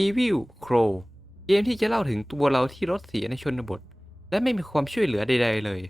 Evil Crow เกมที่จะเล่าถึงตัวเราที่รถเสียในชนบท และไม่มีความช่วยเหลือใด ๆ เลย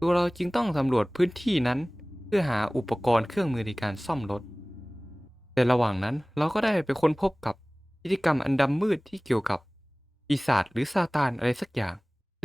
ตัวเราจึงต้องสำรวจพื้นที่นั้น เพื่อหาอุปกรณ์เครื่องมือในการซ่อมรถ แต่ระหว่างนั้นเราก็ได้ไปค้นพบกับพิธีกรรมอันดำมืดที่เกี่ยวกับปีศาจหรือซาตานอะไรสักอย่าง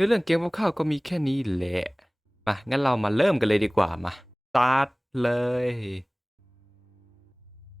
เรื่องเกมคร่าวก็มีแค่นี้แหละมางั้นเรามาเริ่มกันเลยดีกว่ามาสตาร์ทเลย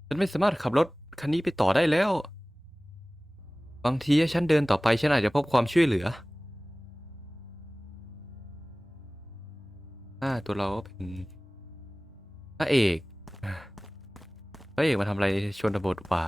ฉันไม่สามารถขับรถคันนี้ไปต่อได้แล้ว บางทีถ้าฉันเดินต่อไปฉันอาจจะพบความช่วยเหลืออ่าตัวเราก็เป็นพระเอกพระเอกมาทำอะไรชนบทว่า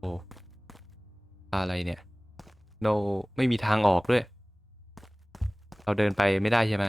โอ้อะไรเนี่ยโนไม่มีทางออกด้วย เราเดินไปไม่ได้ใช่ไหม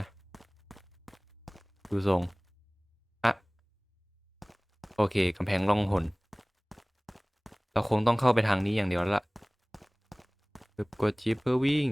ดูทรง อะ โอเคกำแพงล่องหน เราคงต้องเข้าไปทางนี้อย่างเดียวแล้วล่ะปึ๊บกดชิปเพื่อวิ่ง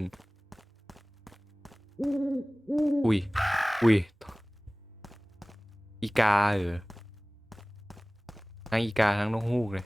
อุ้ย อุ้ย อีกาเออทั้งอีกาทั้งนกฮูกเลย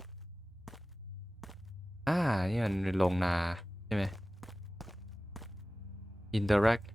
อ่า นี่มันเป็นโรงนา ใช่ไหม Interact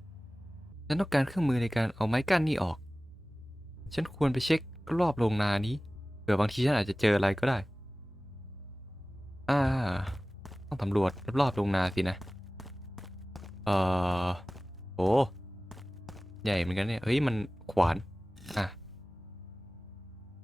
ฉันต้องการเครื่องมือในการเอาไม้กั้นนี่ออก ฉันควรไปเช็ครอบโรงนานี้เผื่อบางทีฉันอาจจะเจออะไรก็ได้ อ่า ต้องสำรวจรอบๆโรงนาสินะ เอ่อโอ้ใหญ่เหมือนกันเนี่ย เฮ้ย มันขวาน อะ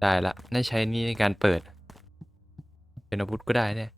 ได้ละน่าใช้นี่ในการเปิด เป็นอาวุธก็ได้เนี่ย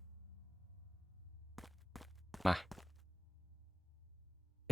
มาเอ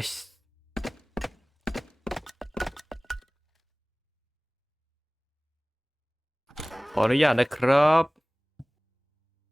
ขออนุญาตนะครับ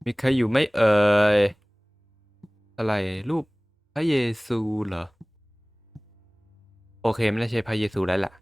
มีใครอยู่ไหมเอ่ย อะไรรูปพระเยซูเหรอ โอเคไม่ได้ใช่พระเยซูแล้วล่ะ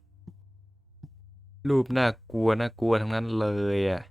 รูปน่ากลัวน่ากลัวทั้งนั้นเลยอะ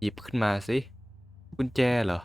หยิบขึ้นมาสิกุญแจเหรอ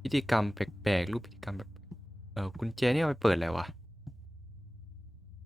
พิธีกรรมแปลกๆ รูปพิธีกรรมแบบ เออกุญแจนี่เอาไปเปิดอะไรวะ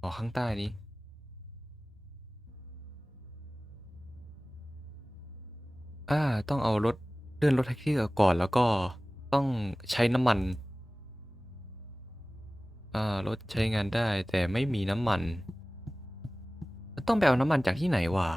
อ๋อข้างใต้นี้ อ่าต้องเอารถ เลื่อนรถแท็กซี่ออกก่อน แล้วก็ต้องใช้น้ำมัน อ่า รถใช้งานได้แต่ไม่มีน้ำมัน ต้องไปเอาน้ำมันจากที่ไหนวะ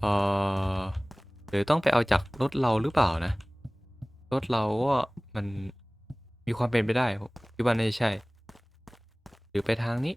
เออหรือต้องไปเอาจากรถเราหรือเปล่านะ รถเราก็มันมีความเป็นไปได้คิดว่าน่าจะใช่ หรือไปทางนี้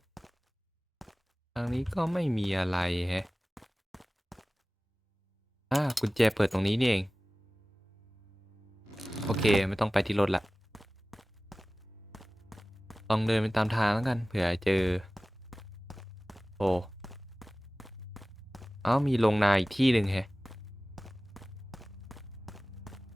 ทางนี้ก็ไม่มีอะไรแฮะ อ่ากุญแจเปิดตรงนี้นี่เอง โอเคไม่ต้องไปที่รถละลองเดินไปตามทางแล้วกันเผื่อเจอ โอ้เอ้ามีโรงนาอีกที่หนึ่งแฮะ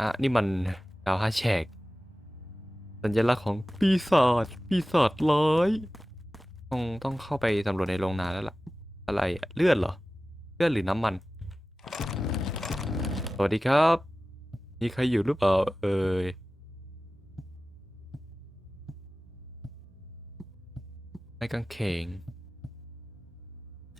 อะนี่มันดาวห้าแฉกสัญลักษณ์ของปีศาจปีศาจร้ายต้องต้องเข้าไปสำรวจในโรงนาแล้วล่ะ อะไรเลือดเหรอ เลือดหรือน้ำมัน วัสดีครับ มีใครอยู่หรือเปล่าเอ่ยไม้กางเขง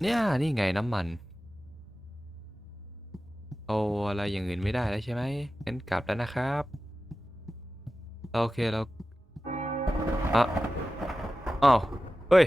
เนี่ยนี่ไงน้ำมันเอาอะไรอย่างอื่นไม่ได้แล้วใช่ไหมงั้นกลับแล้วนะครับ โอเคเราอะอ้าวเฮ้ย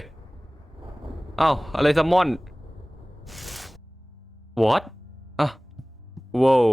อ้าวอะไรซัมมอน what ว้าว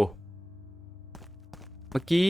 เมื่อกี้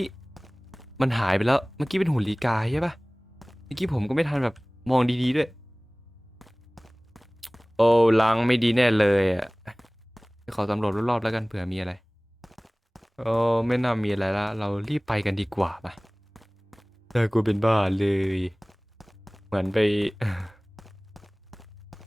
มันหายไปแล้ว เมื่อกี้เป็นหุ่นลีกาใช่ปะเมื่อกี้ผมก็ไม่ทันแบบมองดีๆด้วย โอ้ลังไม่ดีแน่เลยอะขอสำรวจรอบๆแล้วกันเผื่อมีอะไรโอ้ไม่น่ามีอะไรละเรารีบไปกันดีกว่าปะน่ากลัวเป็นบ้าเลย เหมือนไป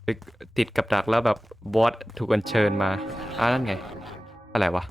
ไปติดกับดักแล้วแบบบอสถูกอัญเชิญมาอ่านั่นไง อะไรวะ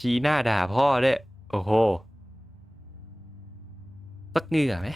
ชี้หน้าด่าพ่อด้วยโอ้โหสักเหงื่อไหม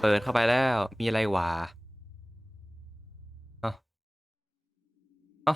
เปิดเข้าไปแล้วมีอะไรวะเอ้าเอา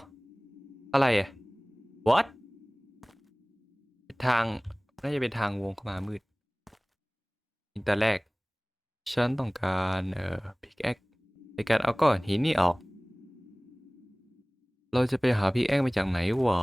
อะไรอะ what ทางน่าจะเป็นทางวงเข้ามามืดอินเตอร์แรก ฉันต้องการเอ่อพิกแอคในการเอาก้อนหินนี่ออก เราจะไปหาพี่แอ้งมาจากไหนวะ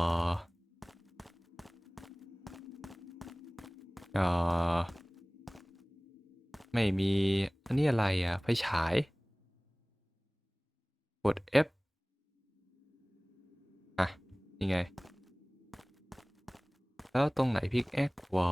อ่าไม่มี อันนี้อะไรอะไฟฉาย กด F อะนี่ไง แล้วตรงไหนพิกแอควะ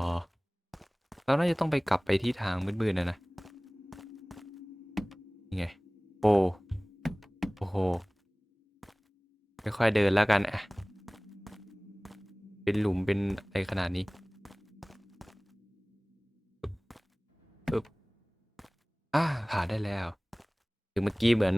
เราน่าจะต้องไปกลับไปที่ทางมืดๆนะนะนี่ไง โอ้ โอ้โห ค่อยๆเดินแล้วกันอะเป็นหลุมเป็นอะไรขนาดนี้อึ๊บอ่าผ่านได้แล้วถึงเมื่อกี้เหมือน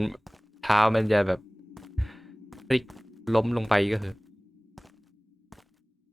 เท้ามันจะแบบพลิกล้มลงไปก็คือ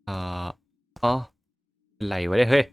อ่าอ๋อเป็นไวะเนี่ยเฮ้ย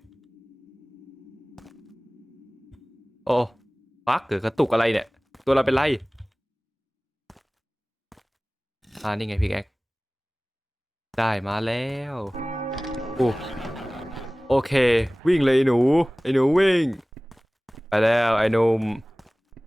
โอ้ฟักเกิดกระตุกอะไรเนี่ย ตัวเราเป็นไร อ่านี่ไงพี่แอ๊กได้มาแล้วอู้โอเค วิ่งเลยไอ้หนู ไอ้หนูวิ่ง ไปแล้วไอ้หนุ่ม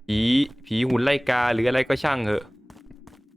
ผีผีหุ่นไล่กาหรืออะไรก็ช่างเหอะ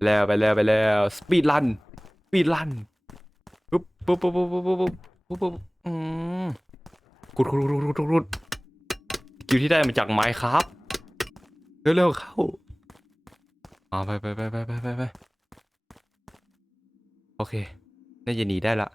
แล้วไปแล้วไปแล้วสปีดลันสปีดลันปุ๊บปุ๊บปุ๊บปุ๊บปุ๊บปุ๊บปุ๊บปุ๊บอืมกุดกุดกุดกุดกุดกุดสกิลที่ได้มาจากไม้ครับเร็วๆเข้าอ่าไปไปไปไปไปไปไป โอเค น่าจะหนีได้ละ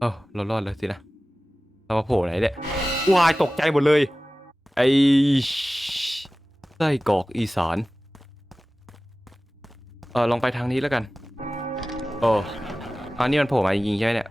เออเรารอดแล้วสินะ เรามาโผล่ไหนเนี่ยวายตกใจหมดเลย ไอไส้กรอกอีสาน เออลองไปทางนี้แล้วกัน โอ้อันนี้มันโผล่มาจริงใช่ไหมเนี่ย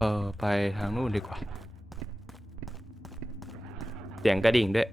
เออไปทางนู้นดีกว่า เสียงกระดิ่งด้วย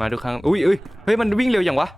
มาทุกครั้ง อุ้ยอุ้ยเฮ้ย มันวิ่งเร็วอย่างวะ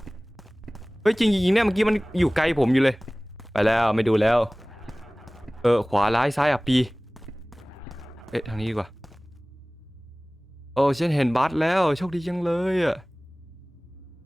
เฮ้ยจริงจริงเนี่ยเมื่อกี้มันอยู่ไกลผมอยู่เลย ไปแล้วไม่ดูแล้ว เออขวาร้ายซ้ายอะปีเอ๊ะทางนี้ดีกว่าโอ้ฉันเห็นบัสแล้วโชคดีจังเลยอะ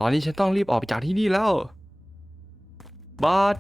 ตอนนี้ฉันต้องรีบออกไปจากที่นี่แล้วบัส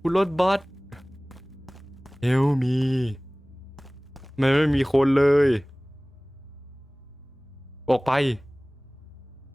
คุณรถบัสเฮลมีไมันไม่มีคนเลย ออกไป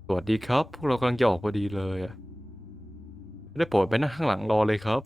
สวัสดีครับ พวกเรากำลังจะออกพอดีเลยอะ ได้โปรดไปนั่งข้างหลังรอเลยครับ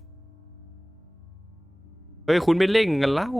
เฮ้ย คุณไม่เร่งกันเล่า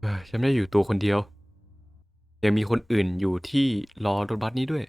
เอ้ยฉันไม่ได้อยู่ตัวคนเดียว ยังมีคนอื่นอยู่ที่รอรถบัสนี้ด้วย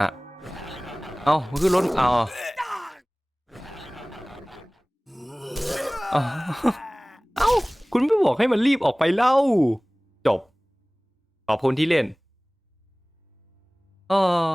อะ เอามันคือรถเอาเอาเอาคุณไม่บอกให้มันรีบออกไปเล่า จบ ขอบคุณที่เล่นอ่า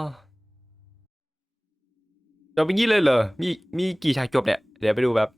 บอย่างนี้เลยเหรอ มีมีกี่ฉากจบเนี่ย เดี๋ยวไปดูแบบ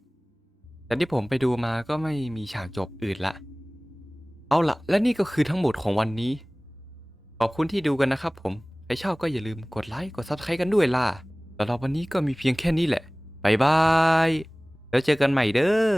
แต่ที่ผมไปดูมาก็ไม่มีฉากจบอื่นละ เอาละและนี่ก็คือทั้งหมดของวันนี้ ขอบคุณที่ดูกันนะครับผม ใครชอบก็อย่าลืมกดไลค์ กดซับสไครต์กันด้วยล่ะสำหรับวันนี้ก็มีเพียงแค่นี้แหละบายบาย แล้วเจอกันใหม่เด้อ